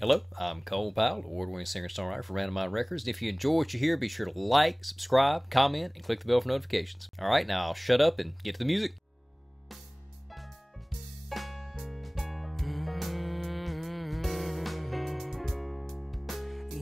Hello, I'm Cole Powell, award-winning singer-songwriter for Randomine Records. And if you enjoy what you hear, be sure to like, subscribe, comment, and click the bell for notifications. All right, now I'll shut up and get to the music. Mm-hmm.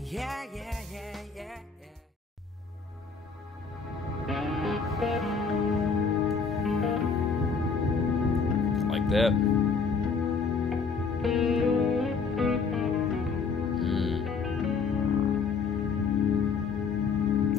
Yeah, yeah, yeah, yeah, yeah. Like that.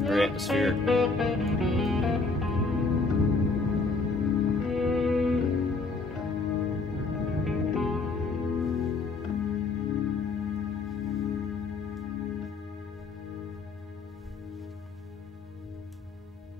Very.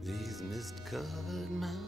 These mist covered mountains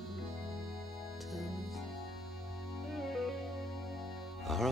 are a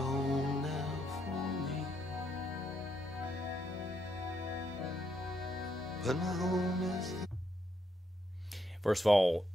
First of all,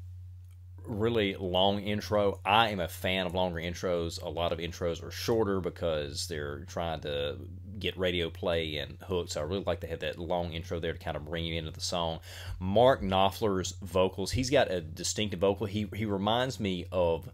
really long intro. I am a fan of longer intros. A lot of intros are shorter because they're trying to get radio play and hooks. So I really like to have that long intro there to kind of bring you into the song. Mark Knopfler's vocals, he's got a distinctive vocal. He he reminds me of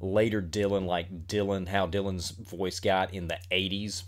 later Dylan, like Dylan, how Dylan's voice got in the 80s.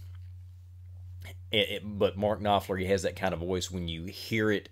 It, it- but Mark Knopfler, he has that kind of voice when you hear it,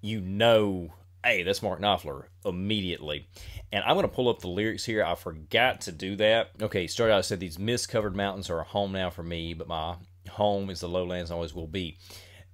you know, hey, that's Mark Knopfler immediately. And I'm going to pull up the lyrics here. I forgot to do that. Okay, start out, I said, These mist covered mountains are a home now for me, but my home is the lowlands and always will be.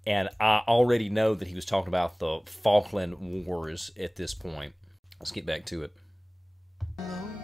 And I already know that he was talking about the Falkland Wars at this point. Let's get back to it. lowlands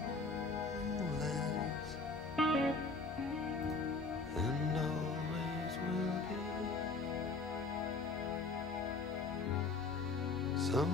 Oh,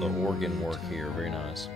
the organ work here, very nice.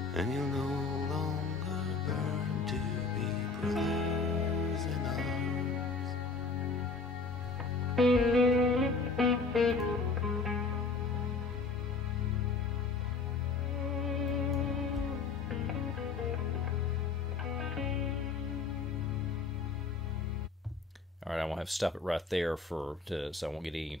Stop it right there for to so I won't get any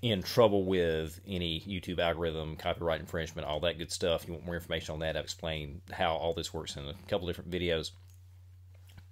in trouble with any YouTube algorithm, copyright infringement, all that good stuff. You want more information on that? I've explained how all this works in a couple different videos.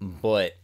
But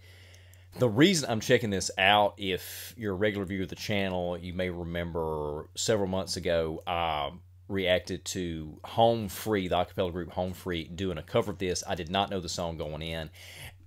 the reason I'm checking this out, if you're a regular viewer of the channel, you may remember several months ago I reacted to Home Free, the acapella group Home Free, doing a cover of this. I did not know the song going in,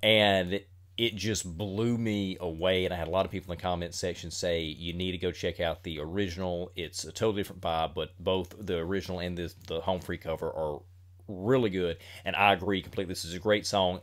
and it just blew me away. And I had a lot of people in the comment section say you need to go check out the original. It's a totally different vibe, but both the original and the the Home Free cover are really good. And I agree completely. This is a great song.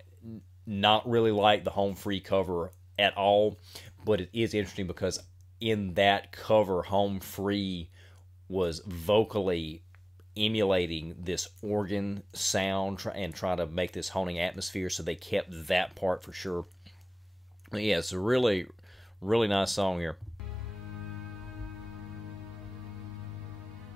Not really like the Home Free cover at all, but it is interesting because in that cover, Home Free was vocally emulating this organ sound and trying to make this haunting atmosphere. So they kept that part for sure. Yeah, it's a really, really nice song here.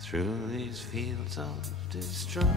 Through these fields of destruction,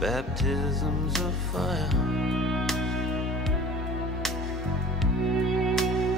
baptisms of fire.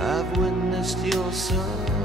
I've witnessed your suffering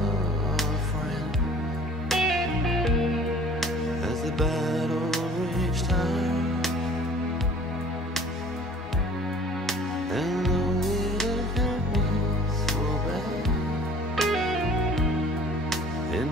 And the wheel happens for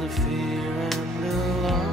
fear of the law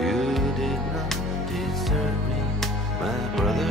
You did not deserve me, my brother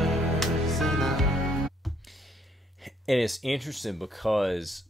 And it's interesting because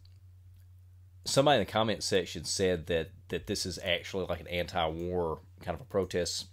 somebody in the comment section said that that this is actually like an anti-war kind of a protest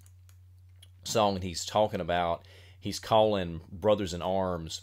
song and he's talking about he's calling brothers in arms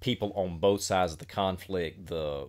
people on both sides of the conflict the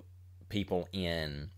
people in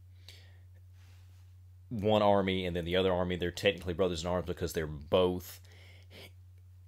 one army and then the other army they're technically brothers in arms because they're both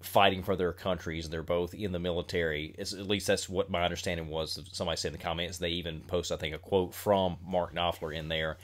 fighting for their countries. And they're both in the military. It's, at least that's what my understanding was. Somebody said in the comments. They even post, I think, a quote from Mark Knopfler in there,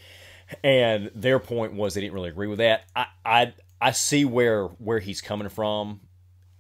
and their point was they didn't really agree with that. I I, I see where where he's coming from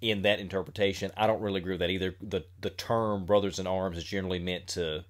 in that interpretation. I don't really agree with that either. The the term brothers in arms is generally meant to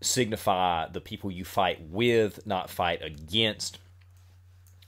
signify the people you fight with, not fight against.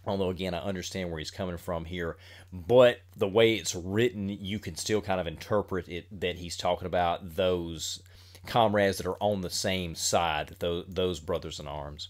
Although again, I understand where he's coming from here, but the way it's written, you can still kind of interpret it that he's talking about those comrades that are on the same side, those, those brothers in arms.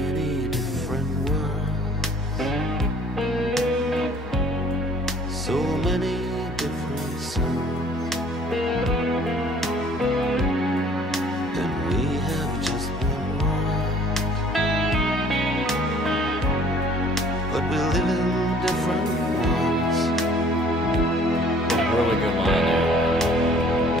Really good line there.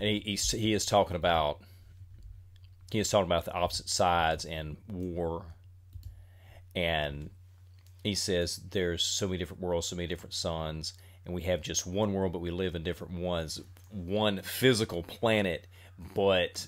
And he, he is talking about he is talking about the opposite sides and war. And he says there's so many different worlds, so many different suns, and we have just one world, but we live in different ones. One physical planet, but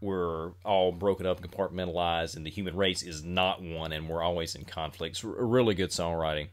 we're all broken up, compartmentalized, and the human race is not one, and we're always in conflicts. Really good songwriting.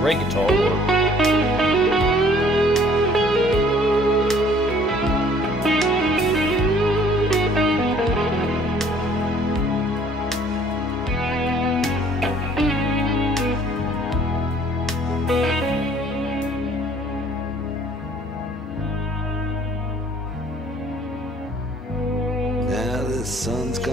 Great guitar work.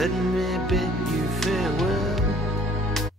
Let me bid you farewell.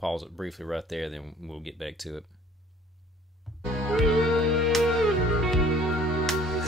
Pause it briefly right there, then we'll get back to it.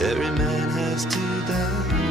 Every man has to die.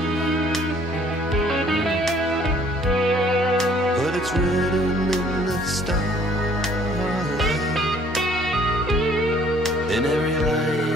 But it's written in the stars. In every line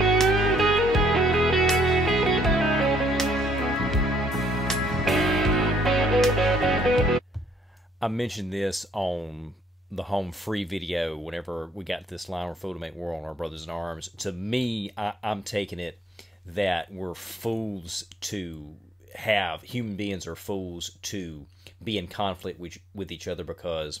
I mentioned this on the home free video whenever we got this line we're fool to make war on our brothers in arms. To me, I, I'm taking it that we're fools to have human beings are fools to be in conflict with, with each other because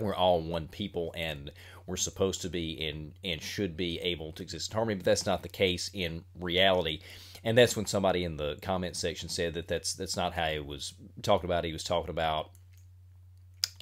we're all one people and we're supposed to be and and should be able to exist in harmony. But that's not the case in reality. And that's when somebody in the comment section said that that's that's not how he was talking about. He was talking about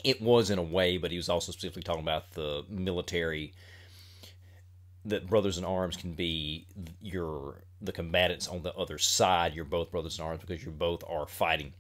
it was in a way but he was also specifically talking about the military that brothers in arms can be your the combatants on the other side you're both brothers in arms because you both are fighting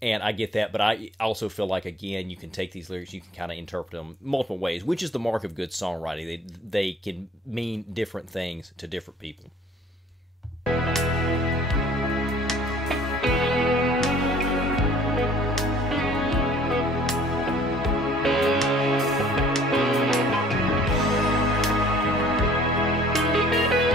and I get that, but I also feel like again you can take these lyrics, you can kind of interpret them multiple ways, which is the mark of good songwriting. They they can mean different things to different people.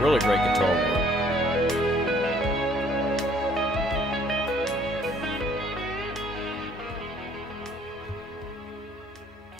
Really great guitar work.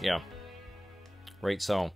Yeah. Great song.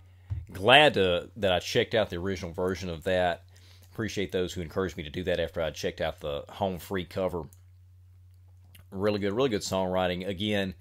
Glad to, that I checked out the original version of that. Appreciate those who encouraged me to do that after I checked out the home free cover. Really good, really good songwriting. Again,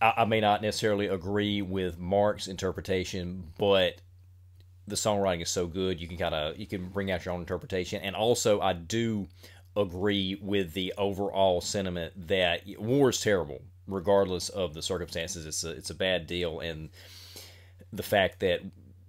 I, I may not necessarily agree with Mark's interpretation, but the songwriting is so good you can kind of you can bring out your own interpretation. And also i do agree with the overall sentiment that war is terrible regardless of the circumstances. It's a, it's a bad deal. And the fact that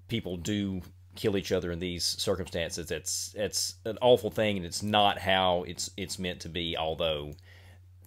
people do kill each other in these circumstances it's it's an awful thing and it's not how it's it's meant to be although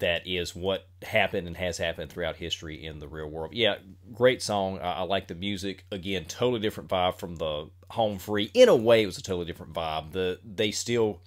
that is what happened and has happened throughout history in the real world. Yeah, great song. I, I, like the music. Again, totally different vibe from the Home Free. In a way, it was a totally different vibe. The they still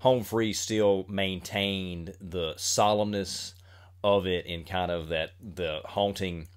Home Free still maintained the solemnness of it and kind of that the haunting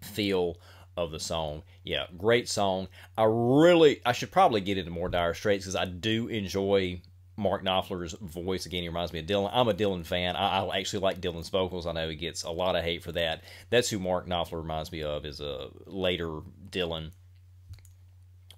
feel of the song. Yeah, great song. I really I should probably get into more Dire Straits because I do enjoy Mark Knopfler's voice again. He reminds me of Dylan. I'm a Dylan fan. I, I, actually like Dylan's vocals. I know he gets a lot of hate for that. That's who Mark Knopfler reminds me of. Is a later Dylan.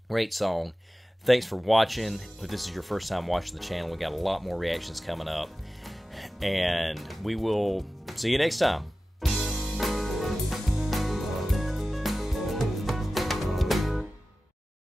Great song. Thanks for watching. If this is your first time watching the channel, we got a lot more reactions coming up, and we will see you next time.